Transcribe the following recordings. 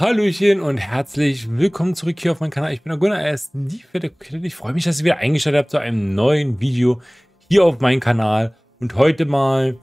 Hallöchen und herzlich willkommen zurück hier auf meinem Kanal. Ich bin der Gunnar, er ist die fette Kokette. Ich freue mich, dass ihr wieder eingeschaltet habt zu einem neuen Video hier auf meinem Kanal. Und heute mal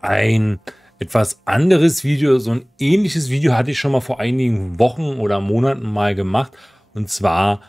ein etwas anderes Video. So ein ähnliches Video hatte ich schon mal vor einigen Wochen oder Monaten mal gemacht. Und zwar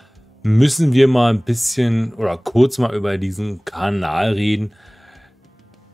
müssen wir mal ein bisschen oder kurz mal über diesen Kanal reden.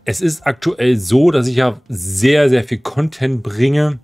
Es ist aktuell so, dass ich ja sehr, sehr viel Content bringe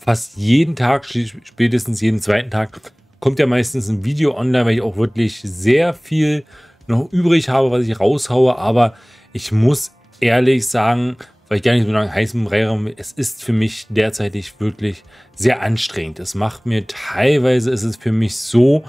fast jeden Tag, spätestens jeden zweiten Tag, kommt ja meistens ein Video online, weil ich auch wirklich sehr viel noch übrig habe, was ich raushaue. Aber ich muss ehrlich sagen, weil ich gar nicht so lange heißen Brei es ist für mich derzeitig wirklich sehr anstrengend. Es macht mir teilweise, ist es für mich so,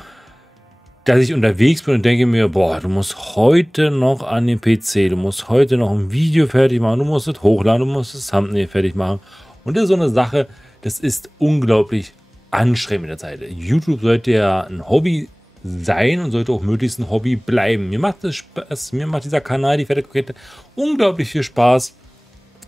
dass ich unterwegs bin und denke mir, boah, du musst heute noch an den PC, du musst heute noch ein Video fertig machen, du musst es hochladen, du musst das Thumbnail fertig machen. Und das ist so eine Sache, das ist unglaublich anstrengend mit der Zeit. YouTube sollte ja ein Hobby sein und sollte auch möglichst ein Hobby bleiben. Mir macht das Spaß, mir macht dieser Kanal, die fette Kokette, unglaublich viel Spaß.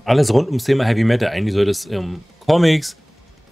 Alles rund ums Thema Heavy Metal. Eigentlich soll es um Comics,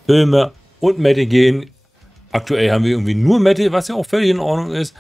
Filme und Metal gehen. Aktuell haben wir irgendwie nur Metal, was ja auch völlig in Ordnung ist.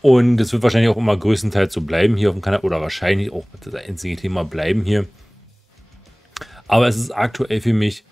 Und es wird wahrscheinlich auch immer größtenteils so bleiben hier auf dem Kanal oder wahrscheinlich auch das einzige Thema bleiben hier. Aber es ist aktuell für mich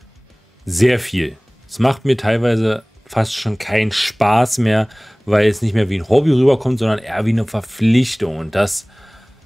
sehr viel. Es macht mir teilweise fast schon keinen Spaß mehr, weil es nicht mehr wie ein Hobby rüberkommt, sondern eher wie eine Verpflichtung. Und das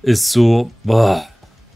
ist so, boah.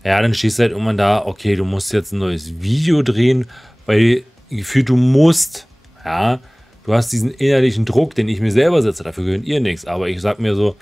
Ja, dann stehst du halt irgendwann da, okay, du musst jetzt ein neues Video drehen, weil gefühlt du musst, ja, du hast diesen innerlichen Druck, den ich mir selber setze, dafür gehört ihr nichts. Aber ich sag mir so,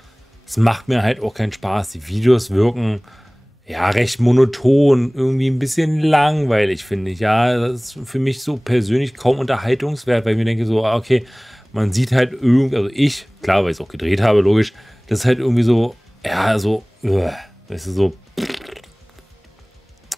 es macht mir halt auch keinen Spaß. Die Videos wirken ja, recht monoton, irgendwie ein bisschen langweilig, finde ich. Ja, das ist für mich so persönlich kaum unterhaltungswert, weil ich mir denke so, ah, okay, man sieht halt irgendwie, also ich, klar, weil ich es auch gedreht habe, logisch, das ist halt irgendwie so, ja, so, weißt du, so,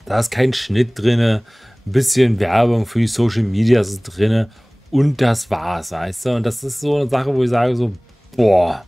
da ist kein Schnitt drin, ein bisschen Werbung für die Social Media ist drin und das war's, weißt du, und das ist so eine Sache, wo ich sage so, boah,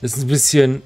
das ist ein bisschen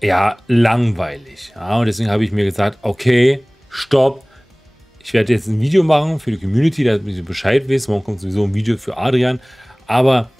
ja, langweilig. Ja, und deswegen habe ich mir gesagt, okay, stopp. Ich werde jetzt ein Video machen für die Community, damit ihr Bescheid wisst. Morgen kommt sowieso ein Video für Adrian. Aber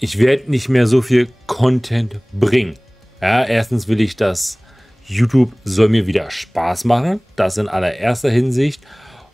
ich werde nicht mehr so viel Content bringen. Ja, erstens will ich, dass YouTube soll mir wieder Spaß machen. Das in allererster Hinsicht.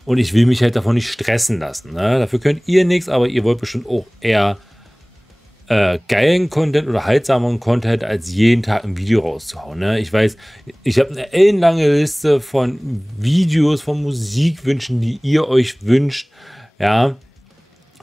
Und ich will mich halt davon nicht stressen lassen. Ne? Dafür könnt ihr nichts, aber ihr wollt bestimmt auch eher äh, geilen Content oder heilsameren Content, als jeden Tag ein Video rauszuhauen. Ne? Ich weiß, ich habe eine ellenlange Liste von Videos, von Musikwünschen, die ihr euch wünscht. Ja.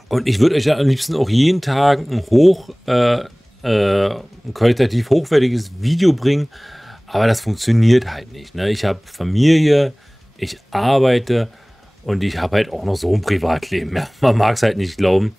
Und ich würde euch am liebsten auch jeden Tag ein hoch, äh, äh, ein qualitativ hochwertiges Video bringen. Aber das funktioniert halt nicht. Ne? Ich habe Familie, ich arbeite und ich habe halt auch noch so ein Privatleben. Ja? Man mag es halt nicht glauben.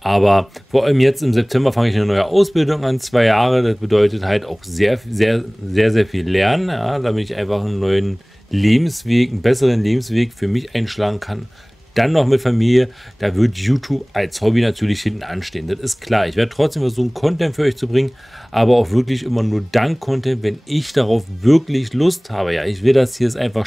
Aber vor allem jetzt im September fange ich eine neue Ausbildung an, zwei Jahre. Das bedeutet halt auch sehr, sehr, sehr, sehr viel Lernen, ja, damit ich einfach einen neuen Lebensweg, einen besseren Lebensweg für mich einschlagen kann. Dann noch mit Familie, da wird YouTube als Hobby natürlich hinten anstehen. Das ist klar. Ich werde trotzdem versuchen, Content für euch zu bringen, aber auch wirklich immer nur dann Content, wenn ich darauf wirklich Lust habe. Ja, ich will, dass ihr es einfach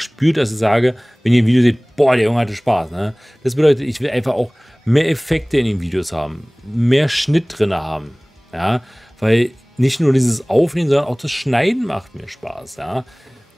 spürt, dass ich sage, wenn ihr ein Video seht, boah, der Junge hatte Spaß. Ne? Das bedeutet, ich will einfach auch mehr Effekte in den Videos haben, mehr Schnitt drin haben. Ja, weil nicht nur dieses Aufnehmen, sondern auch das Schneiden macht mir Spaß. Ja,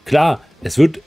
klar, es wird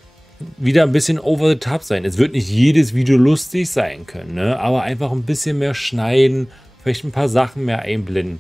wieder ein bisschen over the top sein. Es wird nicht jedes Video lustig sein können, ne? aber einfach ein bisschen mehr schneiden, vielleicht ein paar Sachen mehr einblenden.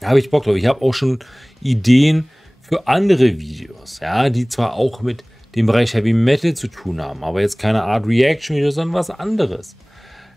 Da habe ich Bock drauf. Ich habe auch schon Ideen für andere Videos, ja, die zwar auch mit dem Bereich Heavy Metal zu tun haben, aber jetzt keine Art Reaction-Video, sondern was anderes.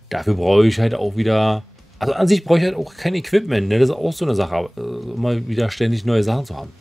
Dafür brauche ich halt auch wieder. Also an sich brauche ich halt auch kein Equipment. Ne? Das ist auch so eine Sache, äh, immer wieder ständig neue Sachen zu haben.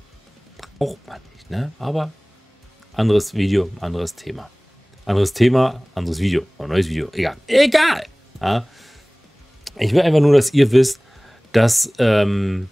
Braucht man nicht, ne? Aber anderes Video, anderes Thema. Anderes Thema, anderes Video. Ein neues Video. Egal. Egal! Ja? Ich will einfach nur, dass ihr wisst, dass ähm,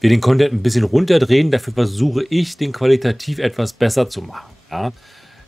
wir den Content ein bisschen runterdrehen. Dafür versuche ich, den qualitativ etwas besser zu machen. Ja?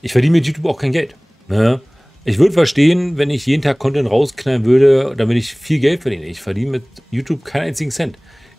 Ich verdiene mit YouTube auch kein Geld. Ne? Ich würde verstehen, wenn ich jeden Tag Content rausknallen würde, damit ich viel Geld verdiene. Ich verdiene mit YouTube keinen einzigen Cent.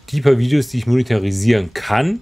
Die paar Videos, die ich monetarisieren kann,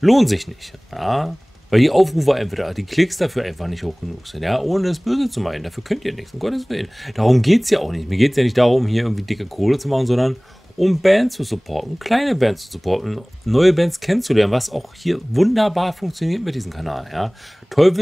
lohnen sich nicht. Ja? Weil die Aufrufe einfach, die Klicks dafür einfach nicht hoch genug sind. Ja, ohne es böse zu meinen. Dafür könnt ihr nichts, um Gottes Willen. Darum geht es ja auch nicht. Mir geht es ja nicht darum, hier irgendwie dicke Kohle zu machen, sondern um Bands zu supporten, kleine Bands zu supporten, neue Bands kennenzulernen, was auch hier wunderbar funktioniert mit diesem Kanal. Ja.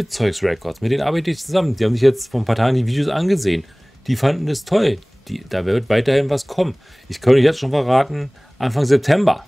Zeugs Records, mit denen arbeite ich zusammen. Die haben sich jetzt vor ein paar Tagen die Videos angesehen. Die fanden es toll. Die, da wird weiterhin was kommen. Ich könnte jetzt schon verraten, Anfang September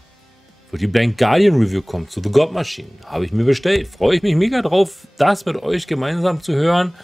die Blank Guardian Review kommen zu The God Machine. Habe ich mir bestellt. Freue ich mich mega drauf, das mit euch gemeinsam zu hören,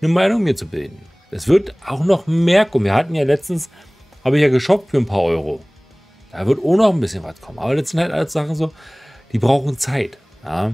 eine Meinung mir zu bilden. Es wird auch noch mehr kommen. Wir hatten ja letztens, habe ich ja geshoppt für ein paar Euro. Da wird auch noch ein bisschen was kommen. Aber das sind halt alles Sachen so, die brauchen Zeit. Ja?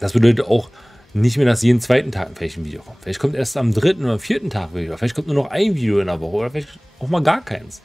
Das bedeutet auch nicht mehr, dass jeden zweiten Tag vielleicht ein Video kommt. Vielleicht kommt erst am dritten oder vierten Tag wieder. Vielleicht kommt nur noch ein Video in der Woche oder vielleicht auch mal gar keins.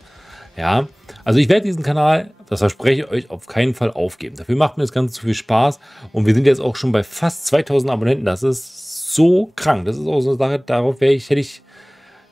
Ja, also ich werde diesen Kanal, das verspreche ich euch, auf keinen Fall aufgeben. Dafür macht mir das Ganze zu viel Spaß und wir sind jetzt auch schon bei fast 2000 Abonnenten. Das ist so krank. Das ist auch so eine Sache, darauf wäre ich, hätte ich,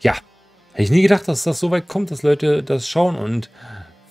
ja, hätte ich nie gedacht, dass das so weit kommt, dass Leute das schauen und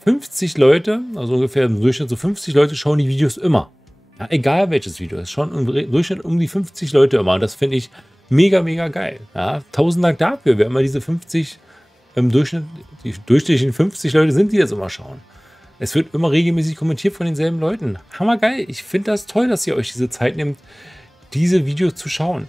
50 Leute, also ungefähr im Durchschnitt so 50 Leute schauen die Videos immer. Ja, egal welches Video, es schauen im Durchschnitt um die 50 Leute immer. Und das finde ich mega, mega geil. Ja, tausend Dank dafür, wer immer diese 50 im Durchschnitt, die durchschnittlichen 50 Leute sind, die jetzt immer schauen. Es wird immer regelmäßig kommentiert von denselben Leuten. Hammergeil. Ich finde das toll, dass ihr euch diese Zeit nehmt, diese Videos zu schauen.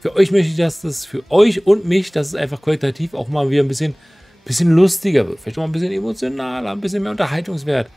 Für euch möchte ich, dass das für euch und mich, dass es einfach qualitativ auch mal wieder ein bisschen bisschen lustiger wird, vielleicht auch mal ein bisschen emotionaler, ein bisschen mehr Unterhaltungswert.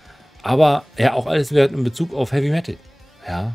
Aber ja, auch alles wert in Bezug auf Heavy Metal. Ja.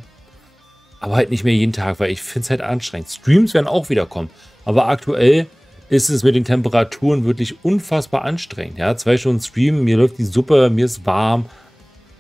Aber halt nicht mehr jeden Tag, weil ich finde es halt anstrengend. Streams werden auch wieder kommen. Aber aktuell ist es mit den Temperaturen wirklich unfassbar anstrengend. Ja, zwei Stunden streamen, mir läuft die Suppe, mir ist warm.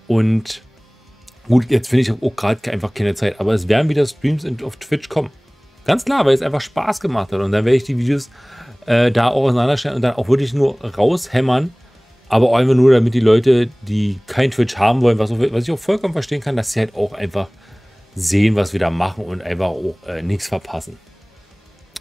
Und gut, jetzt finde ich auch gerade einfach keine Zeit. Aber es werden wieder Streams auf Twitch kommen. Ganz klar, weil es einfach Spaß gemacht hat. Und dann werde ich die Videos äh, da auch auseinanderstellen und dann auch wirklich nur raushämmern. Aber auch einfach nur, damit die Leute, die kein Twitch haben wollen, was, was ich auch vollkommen verstehen kann, dass sie halt auch einfach sehen, was wir da machen und einfach auch äh, nichts verpassen.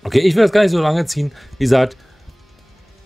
Okay, ich will das gar nicht so lange ziehen. Wie gesagt,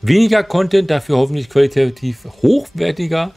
weniger Content, dafür hoffentlich qualitativ hochwertiger.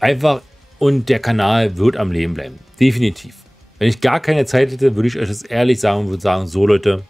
Einfach und der Kanal wird am Leben bleiben. Definitiv. Wenn ich gar keine Zeit hätte, würde ich euch das ehrlich sagen und würde sagen, so Leute,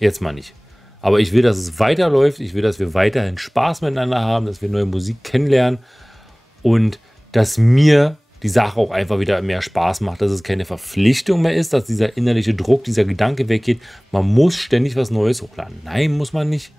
jetzt mal nicht. Aber ich will, dass es weiterläuft. Ich will, dass wir weiterhin Spaß miteinander haben, dass wir neue Musik kennenlernen und dass mir die Sache auch einfach wieder mehr Spaß macht, dass es keine Verpflichtung mehr ist, dass dieser innerliche Druck, dieser Gedanke weggeht, man muss ständig was Neues hochladen. Nein, muss man nicht.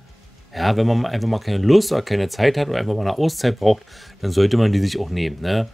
Ja, wenn man einfach mal keine Lust oder keine Zeit hat oder einfach mal eine Auszeit braucht, dann sollte man die sich auch nehmen. Ne?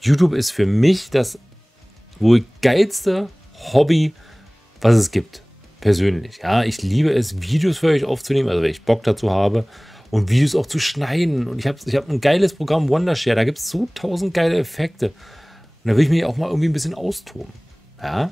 YouTube ist für mich das wohl geilste Hobby, was es gibt persönlich. Ja, ich liebe es, Videos für euch aufzunehmen, also wenn ich Bock dazu habe und Videos auch zu schneiden. Und ich habe ich hab ein geiles Programm Wondershare, da gibt es so tausend geile Effekte. Und da will ich mich auch mal irgendwie ein bisschen austoben. Ja,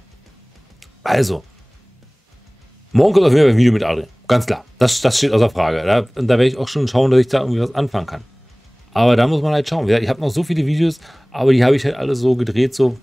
also, morgen kommt auf jeden Fall ein Video mit Adrian. Ganz klar, das, das steht außer Frage. Da, da werde ich auch schon schauen, dass ich da irgendwie was anfangen kann. Aber da muss man halt schauen. Ich habe noch so viele Videos, aber die habe ich halt alle so gedreht, so,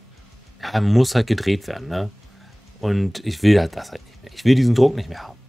ja, muss halt gedreht werden. Ne? Und ich will halt das halt nicht mehr. Ich will diesen Druck nicht mehr haben.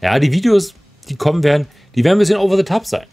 Ja, die Videos, die kommen werden, die werden ein bisschen over the top sein.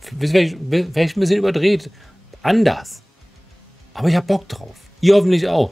Vielleicht, vielleicht ein bisschen überdreht. Anders. Aber ich habe Bock drauf. Ihr hoffentlich auch.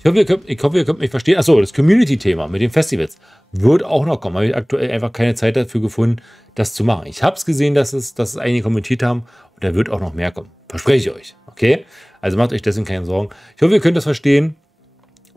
Ich hoffe, ihr könnt, ich hoffe, ihr könnt mich verstehen. Achso, das Community-Thema mit den Festivals wird auch noch kommen. Habe ich aktuell einfach keine Zeit dafür gefunden, das zu machen. Ich habe es gesehen, dass es, dass es einige kommentiert haben und da wird auch noch mehr kommen. Verspreche ich euch. Okay? Also macht euch deswegen keine Sorgen. Ich hoffe, ihr könnt das verstehen.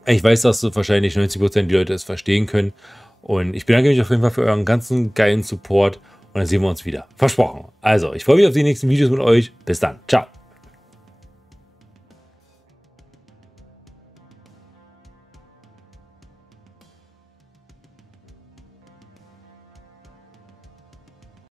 Ich weiß, dass so wahrscheinlich 90% die Leute es verstehen können. Und ich bedanke mich auf jeden Fall für euren ganzen geilen Support. Und dann sehen wir uns wieder. Versprochen. Also, ich freue mich auf die nächsten Videos mit euch. Bis dann. Ciao.